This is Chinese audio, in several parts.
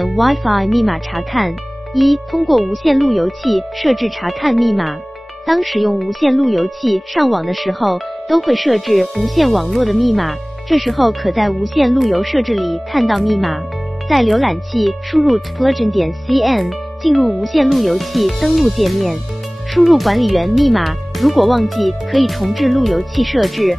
Wi-Fi 密码查看：一、通过无线路由器设置查看密码。当使用无线路由器上网的时候，都会设置无线网络的密码，这时候可在无线路由设置里看到密码。在浏览器输入 tplugin 点 cn，进入无线路由器登录界面，输入管理员密码。如果忘记，可以重置路由器设置，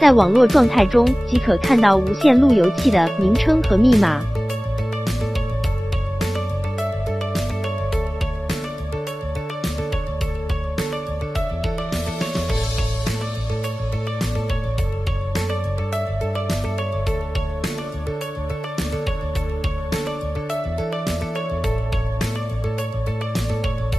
在网络状态中即可看到无线路由器的名称和密码。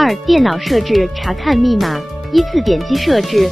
二、电脑设置查看密码，依次点击设置。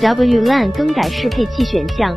WLAN 更改适配器选项。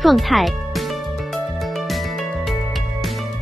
状态。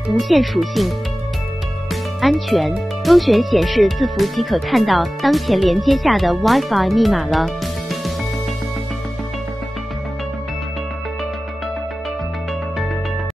无线属性，安全，勾选显示字符即可看到当前连接下的 WiFi 密码了。